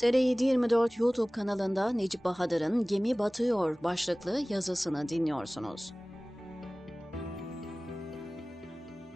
TR724 YouTube kanalında Necip Bahadır'ın Gemi Batıyor başlıklı yazısını dinliyorsunuz.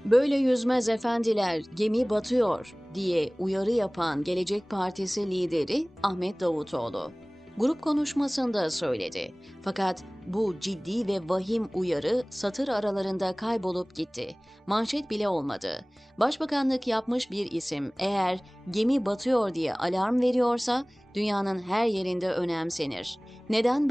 Böyle yüzmez efendiler, gemi batıyor diye uyarı yapan Gelecek Partisi lideri Ahmet Davutoğlu. Grup konuşmasında söyledi. Fakat bu ciddi ve vahim uyarı satır aralarında kaybolup gitti. Manşet bile olmadı. Başbakanlık yapmış bir isim eğer gemi batıyor diye alarm veriyorsa dünyanın her yerinde önemsenir. Neden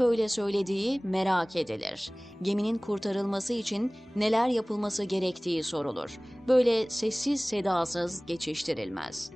böyle söylediği merak edilir. Geminin kurtarılması için neler yapılması gerektiği sorulur. Böyle sessiz sedasız geçiştirilmez.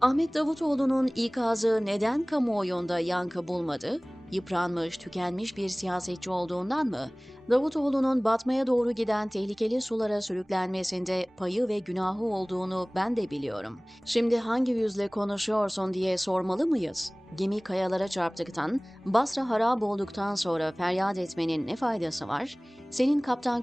Ahmet Davutoğlu'nun ikazı neden kamuoyunda yankı bulmadı? Yıpranmış, tükenmiş bir siyasetçi olduğundan mı? Davutoğlu'nun batmaya doğru giden tehlikeli sulara sürüklenmesinde payı ve günahı olduğunu ben de biliyorum. Şimdi hangi yüzle konuşuyorsun diye sormalı mıyız? Gemi kayalara çarptıktan, Basra harap olduktan sonra feryat etmenin ne faydası var? Senin kaptan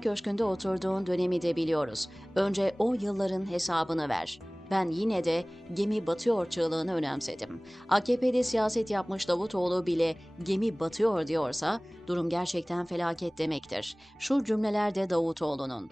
köşkünde oturduğun dönemi de biliyoruz. Önce o yılların hesabını ver. Ben yine de gemi batıyor çığlığını önemsedim. AKP'de siyaset yapmış Davutoğlu bile gemi batıyor diyorsa durum gerçekten felaket demektir. Şu cümleler de Davutoğlu'nun.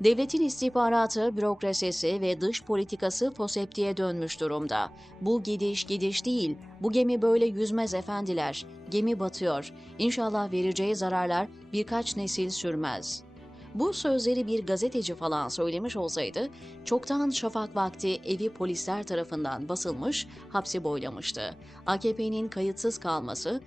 Devletin istihbaratı, bürokrasisi ve dış politikası foseptiğe dönmüş durumda. Bu gidiş gidiş değil, bu gemi böyle yüzmez efendiler. Gemi batıyor. İnşallah vereceği zararlar birkaç nesil sürmez.'' Bu sözleri bir gazeteci falan söylemiş olsaydı, çoktan şafak vakti evi polisler tarafından basılmış, hapsi boylamıştı. AKP'nin kayıtsız kalması,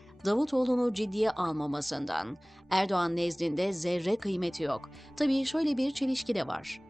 Davutoğlu'nu ciddiye almamasından. Erdoğan nezdinde zerre kıymeti yok. Tabii şöyle bir çelişki de var.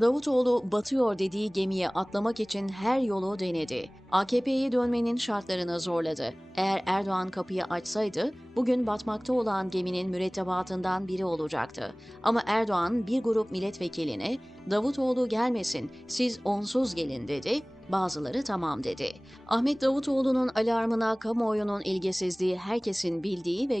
Davutoğlu batıyor dediği gemiye atlamak için her yolu denedi. AKP'ye dönmenin şartlarını zorladı. Eğer Erdoğan kapıyı açsaydı bugün batmakta olan geminin mürettebatından biri olacaktı. Ama Erdoğan bir grup milletvekiline Davutoğlu gelmesin siz onsuz gelin dedi bazıları tamam dedi. Ahmet Davutoğlu'nun alarmına kamuoyunun ilgisizliği herkesin bildiği ve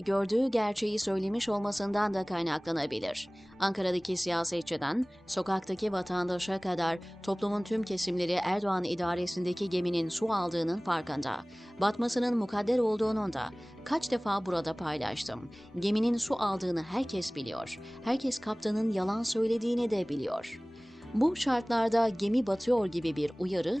gördüğü gerçeği söylemiş olmasından da kaynaklanabilir. Ankara'daki siyasetçiden sokaktaki vatandaşa kadar toplumun tüm kesimleri Erdoğan idaresindeki geminin su aldığının farkında. Batmasının mukadder olduğunun da kaç defa burada paylaştım. Geminin su aldığını herkes biliyor. Herkes kaptanın yalan söylediğini de biliyor. Bu şartlarda gemi batıyor gibi bir uyarı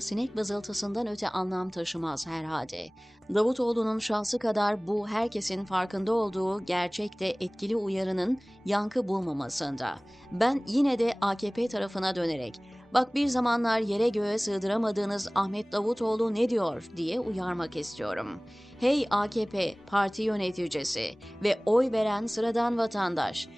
sinek vızıltısından öte anlam taşımaz herhalde. Davutoğlu'nun şansı kadar bu herkesin farkında olduğu gerçekte etkili uyarının yankı bulmamasında. Ben yine de AKP tarafına dönerek bak bir zamanlar yere göğe sığdıramadığınız Ahmet Davutoğlu ne diyor diye uyarmak istiyorum. Hey AKP parti yöneticisi ve oy veren sıradan vatandaş,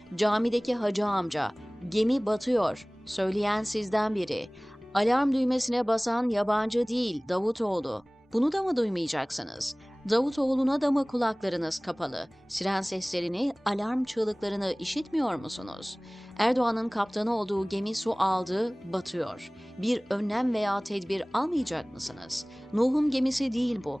camideki hacı amca, gemi batıyor Söyleyen sizden biri. Alarm düğmesine basan yabancı değil Davutoğlu. Bunu da mı duymayacaksınız? Davutoğlu'na da mı kulaklarınız kapalı? Siren seslerini, alarm çığlıklarını işitmiyor musunuz? Erdoğan'ın kaptanı olduğu gemi su aldı, batıyor. Bir önlem veya tedbir almayacak mısınız? Nuh'un gemisi değil bu.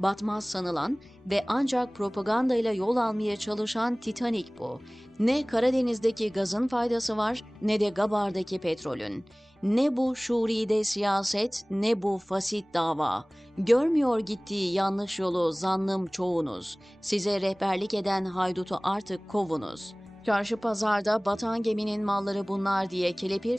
Batmaz sanılan ve ancak propagandayla yol almaya çalışan Titanic bu. Ne Karadeniz'deki gazın faydası var ne de Gabar'daki petrolün. Ne bu şuride siyaset ne bu fasit dava. Görmüyor gittiği yanlış yolu zannım çoğunuz. Size rehberlik eden haydutu artık kovunuz. Çarşı pazarda batan geminin malları bunlar diye kelepir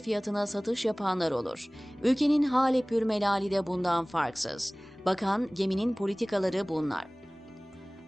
fiyatına satış yapanlar olur. Ülkenin hali pürmelali de bundan farksız. Bakan geminin politikaları bunlar.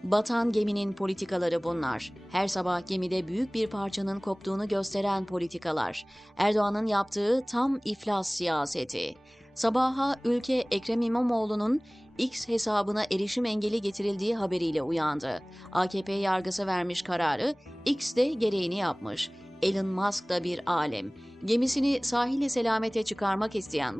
Batan geminin politikaları bunlar. Her sabah gemide büyük bir parçanın koptuğunu gösteren politikalar. Erdoğan'ın yaptığı tam iflas siyaseti. Sabaha ülke Ekrem İmamoğlu'nun X hesabına erişim engeli getirildiği haberiyle uyandı. AKP yargısı vermiş kararı, X de gereğini yapmış. Elon Musk da bir alem. Gemisini sahile selamete çıkarmak isteyen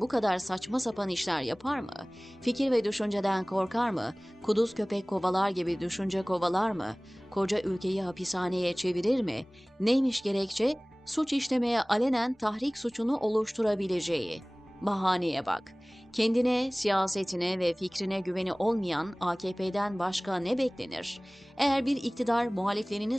bu kadar saçma sapan işler yapar mı? Fikir ve düşünceden korkar mı? Kuduz köpek kovalar gibi düşünce kovalar mı? Koca ülkeyi hapishaneye çevirir mi? Neymiş gerekçe? Suç işlemeye alenen tahrik suçunu oluşturabileceği. Bahaneye bak. Kendine, siyasetine ve fikrine güveni olmayan AKP'den başka ne beklenir? Eğer bir iktidar muhaliflerini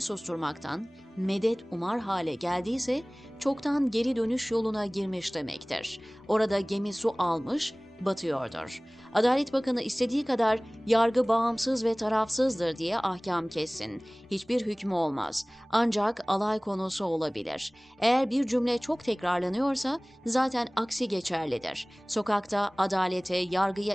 susturmaktan medet umar hale geldiyse çoktan geri dönüş yoluna girmiş demektir. Orada gemi su almış, batıyordur. Adalet Bakanı istediği kadar yargı bağımsız ve tarafsızdır diye ahkam kessin. Hiçbir hükmü olmaz. Ancak alay konusu olabilir. Eğer bir cümle çok tekrarlanıyorsa zaten aksi geçerlidir. Sokakta adalete, yargıya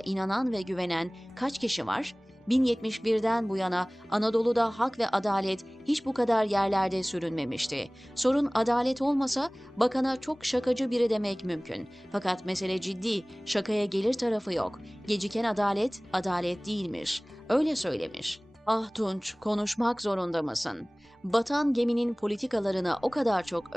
inanan ve güvenen kaç kişi var? 1071'den bu yana Anadolu'da hak ve adalet hiç bu kadar yerlerde sürünmemişti. Sorun adalet olmasa bakana çok şakacı biri demek mümkün. Fakat mesele ciddi, şakaya gelir tarafı yok. Geciken adalet, adalet değilmiş. Öyle söylemiş. Ah Tunç, konuşmak zorunda mısın? Batan geminin politikalarına o kadar çok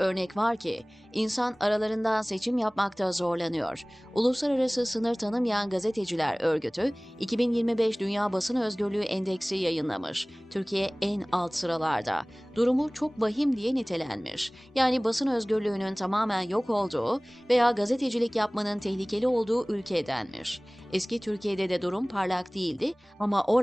örnek var ki insan aralarından seçim yapmakta zorlanıyor. Uluslararası Sınır Tanımayan Gazeteciler Örgütü 2025 Dünya Basın Özgürlüğü Endeksi yayınlamış. Türkiye en alt sıralarda. Durumu çok vahim diye nitelenmiş. Yani basın özgürlüğünün tamamen yok olduğu veya gazetecilik yapmanın tehlikeli olduğu ülke denmiş. Eski Türkiye'de de durum parlak değildi ama o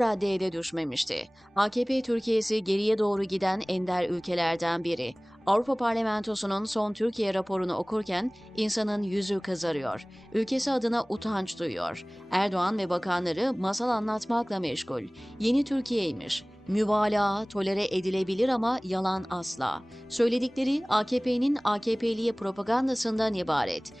raddeye de düşmemişti. AKP Türkiye'si geriye doğru giden ender ülkelerden biri. Avrupa Parlamentosu'nun son Türkiye raporunu okurken insanın yüzü kızarıyor. Ülkesi adına utanç duyuyor. Erdoğan ve bakanları masal anlatmakla meşgul. Yeni Türkiye'ymiş. Mübalağa tolere edilebilir ama yalan asla. Söyledikleri AKP'nin AKP'liye propagandasından ibaret.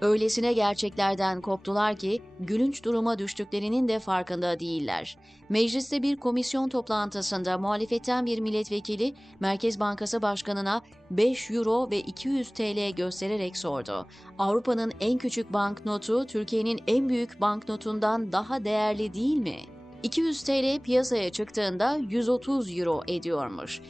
Öylesine gerçeklerden koptular ki gülünç duruma düştüklerinin de farkında değiller. Mecliste bir komisyon toplantısında muhalefetten bir milletvekili Merkez Bankası Başkanı'na 5 euro ve 200 TL göstererek sordu. Avrupa'nın en küçük banknotu Türkiye'nin en büyük banknotundan daha değerli değil mi? 200 TL piyasaya çıktığında 130 euro ediyormuş.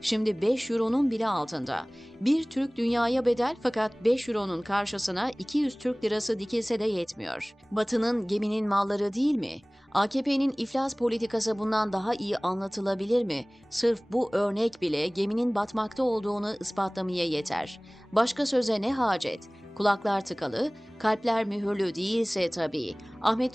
Şimdi 5 euronun bile altında. Bir Türk dünyaya bedel fakat 5 euronun karşısına 200 Türk lirası dikilse de yetmiyor. Batı'nın geminin malları değil mi? AKP'nin iflas politikası bundan daha iyi anlatılabilir mi? Sırf bu örnek bile geminin batmakta olduğunu ispatlamaya yeter. Başka söze ne hacet? Kulaklar tıkalı, kalpler mühürlü değilse tabii. Ahmet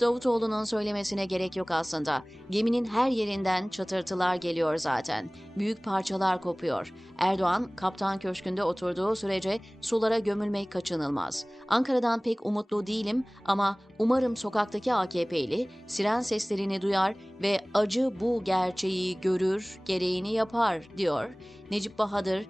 Davutoğlu'nun söylemesine gerek yok aslında. Geminin her yerinden çatırtılar geliyor zaten. Büyük parçalar kopuyor. Erdoğan, kaptan köşkünde oturduğu sürece sulara gömülmek kaçınılmaz. Ankara'dan pek umutlu değilim ama umarım sokaktaki AKP'li siren seslerini duyar ve acı bu gerçeği görür, gereğini yapar, diyor Necip Bahadır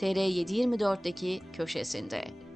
TR724'deki köşesinde.